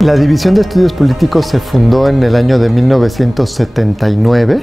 La División de Estudios Políticos se fundó en el año de 1979.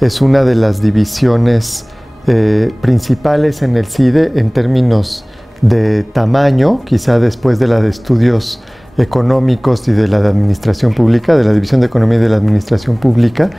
Es una de las divisiones eh, principales en el CIDE en términos de tamaño, quizá después de la de estudios económicos y de la de administración pública, de la División de Economía y de la Administración Pública.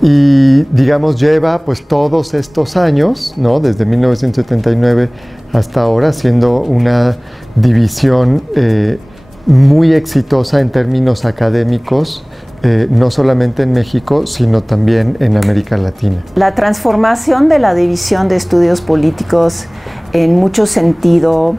Y digamos, lleva pues todos estos años, ¿no? desde 1979 hasta ahora, siendo una división eh, muy exitosa en términos académicos, eh, no solamente en México, sino también en América Latina. La transformación de la división de estudios políticos en mucho sentido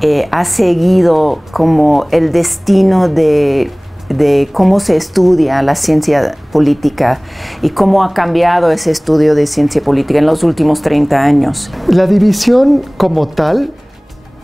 eh, ha seguido como el destino de, de, cómo se estudia la ciencia política y cómo ha cambiado ese estudio de ciencia política en los últimos 30 años. La división como tal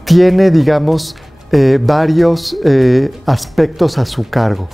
tiene, digamos, eh, varios eh, aspectos a su cargo.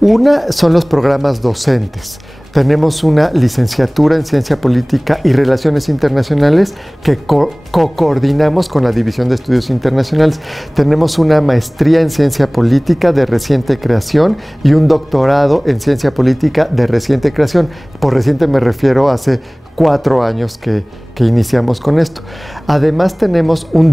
Una son los programas docentes. Tenemos una licenciatura en Ciencia Política y Relaciones Internacionales que co-coordinamos con la División de Estudios Internacionales. Tenemos una maestría en Ciencia Política de reciente creación y un doctorado en Ciencia Política de reciente creación. Por reciente me refiero hace cuatro años que, iniciamos con esto. Además tenemos un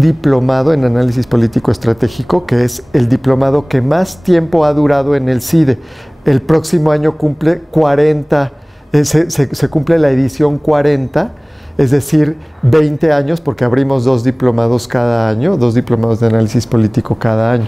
diplomado en análisis político estratégico, que es el diplomado que más tiempo ha durado en el CIDE. El próximo año cumple 40, eh, se, cumple la edición 40 es decir, 20 años, porque abrimos dos diplomados cada año, dos diplomados de análisis político cada año.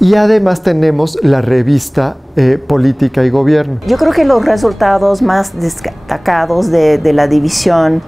Y además tenemos la revista eh, Política y Gobierno. Yo creo que los resultados más destacados de, de la división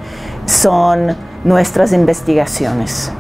son nuestras investigaciones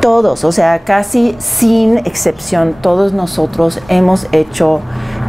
todos, o sea, casi sin excepción, todos nosotros hemos hecho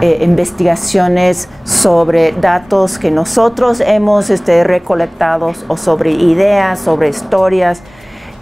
eh, investigaciones sobre datos que nosotros hemos este, recolectado o sobre ideas, sobre historias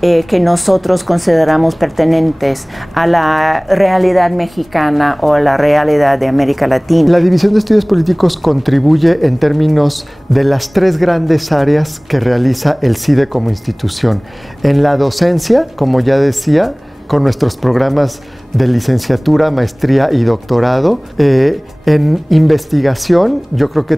eh, que nosotros consideramos pertenentes a la realidad mexicana o a la realidad de América Latina. La División de Estudios Políticos contribuye en términos de las tres grandes áreas que realiza el CIDE como institución. En la docencia, como ya decía, con nuestros programas de licenciatura, maestría y doctorado. Eh, en investigación, yo creo que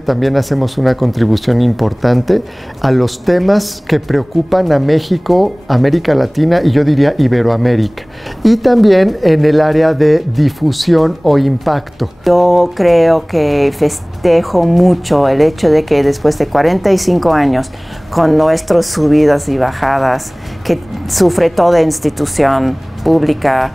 también hacemos una contribución importante a los temas que preocupan a México, América Latina y yo diría Iberoamérica. Y también en el área de difusión o impacto. Yo creo que festejo mucho el hecho de que después de 45 años, con nuestras subidas y bajadas que sufre toda institución, pública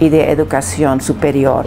y de educación superior,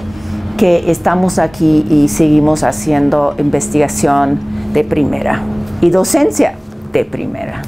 que estamos aquí y seguimos haciendo investigación de primera y docencia de primera.